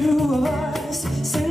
two of us.